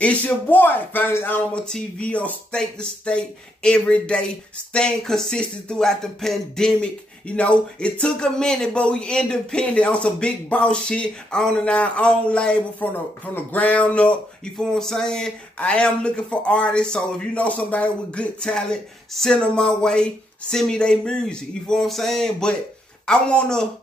It's your boy, Famous Animal TV on state to state every day, staying consistent throughout the pandemic. You know, it took a minute, but we independent on some big boss shit, owning our own label from the from the ground up. You feel what I'm saying? I am looking for artists, so if you know somebody with good talent, send them my way. Send me their music. You feel what I'm saying? But I wanna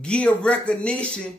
give recognition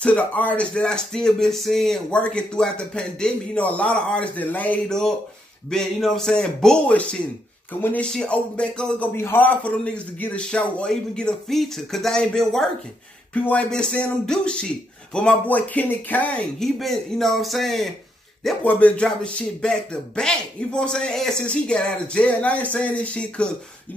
to the artists that I still been seeing working throughout the pandemic. You know, a lot of artists that laid up, been, you know what I'm saying, bullshitting. Cause when this shit open back up, it's gonna be hard for them niggas to get a show or even get a feature. Cause they ain't been working. People ain't been seeing them do shit. But my boy Kenny Kane, he been, you know what I'm saying, that boy been dropping shit back to back. You know what I'm saying? Ever since he got out of jail. And I ain't saying this shit cause, you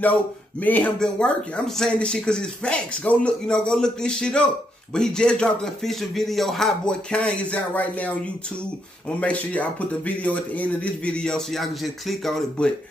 know, me and him been working. I'm saying this shit cause it's facts. Go look, you know, go look this shit up. But he just dropped an official video. Hot Boy Kane is out right now on YouTube. I'm gonna make sure y'all put the video at the end of this video so y'all can just click on it. But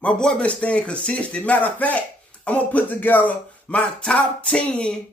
my boy been staying consistent. Matter of fact, I'm gonna put together my top 10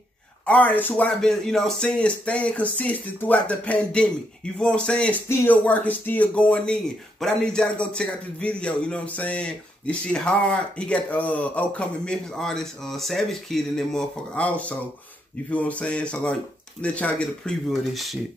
artists who I've been, you know, seeing staying consistent throughout the pandemic. You know what I'm saying? Still working, still going in. But I need y'all to go check out this video. You know what I'm saying? This shit hard. He got uh upcoming Memphis artist uh Savage Kid in that motherfucker also. You feel what I'm saying? So like, let y'all get a preview of this shit.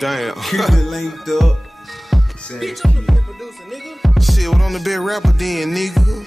Damn. Keep it linked up. Bitch, I'm the producer, nigga. Shit, what on the bed rapper then, nigga?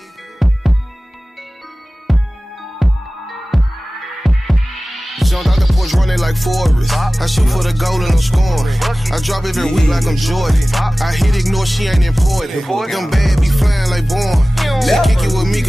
Jumped out the porch running like Forrest. I shoot for the goal and I'm scoring. I drop every week like I'm Jordan. I hit ignore, she ain't important. Them bad be flying like born. She kick it with me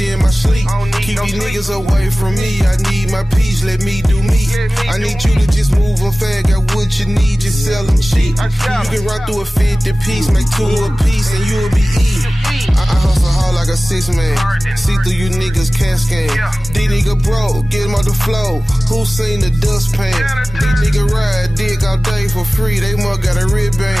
sleep. Keep these niggas away from me. I need my peace, let me do me. I need you to just move them fag. Got what you need, just sell them cheap. You can run through a 50 piece, make two a piece, and you'll be eating. I, I hustle hard like a six man. See through you niggas cash game. D nigga bro, get him on the flow. Who seen the dust pan? D nigga ride dick all day for free. They must got a rib band.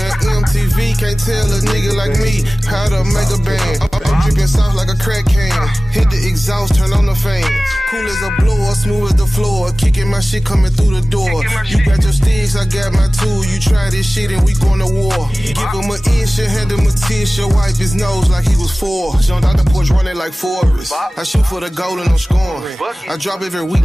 And MTV can't tell a nigga like me how to make a band. I'm dripping soft like a crack can. Hit the exhaust, turn on the fan. Cool as a blower, smooth as the floor. Kicking my shit coming through the door. You got your sticks, I got my tool. You try this shit and we going to war. Give him an inch, hand him a tissue, wipe his nose like he was four. Jumped out the porch running like Forrest. I shoot for the goal and I'm scoring. I drop every week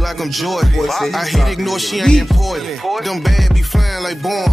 like I'm Jordan. I hit ignore, she ain't important. Them bad be flying like born.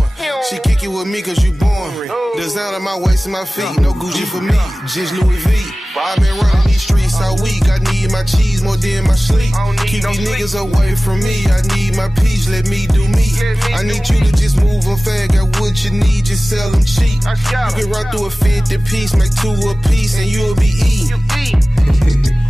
She kick it with me cause you born. Design on my waist and my feet. No Gucci for me, just Louis V. i been running these streets all week. I need my cheese more than my sleep. Keep these niggas away from me. I need my peace, let me do me. I need you to just move them fast. Got what you need, just sell them cheap. You can run through a 50 piece, make two a piece, and you'll be eating.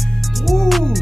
Woo!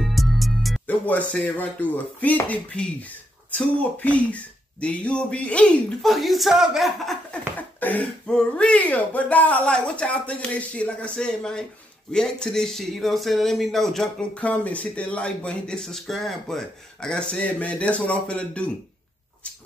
That boy said run through a 50 piece, two a piece, then you'll be eating. The fuck you talking about? For real. But nah, like, what y'all think of this shit? Like I said, man, react to this shit. You know what I'm saying? Let me know. Drop them comments. Hit that like button. Hit that subscribe button. Like I said, man, that's what I'm finna do.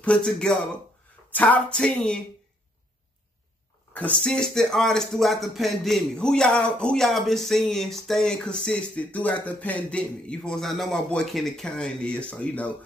Put together top 10 consistent artists throughout the pandemic. Who y'all who y'all been seeing staying consistent throughout the pandemic? You feel I know my boy Kenny Kane is, so you know,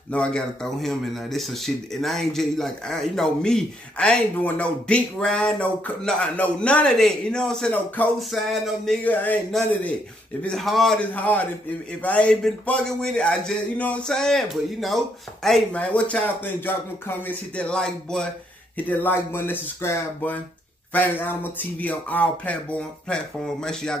no, I gotta throw him in there. This is shit, and I ain't just like I, you know me. I ain't doing no dick ride, no no no none of that. You know what I'm saying? No cosign, no nigga. I ain't none of that. If it's hard, it's hard. If, if if I ain't been fucking with it, I just you know what I'm saying. But you know, hey man, what y'all think? Drop them comments, hit that like button, hit that like button, that subscribe button. Family Animal TV on all platform platforms. Make sure y'all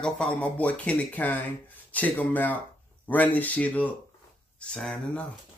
go follow my boy Kenny Kane. Check him out. Run this shit up. Signing off.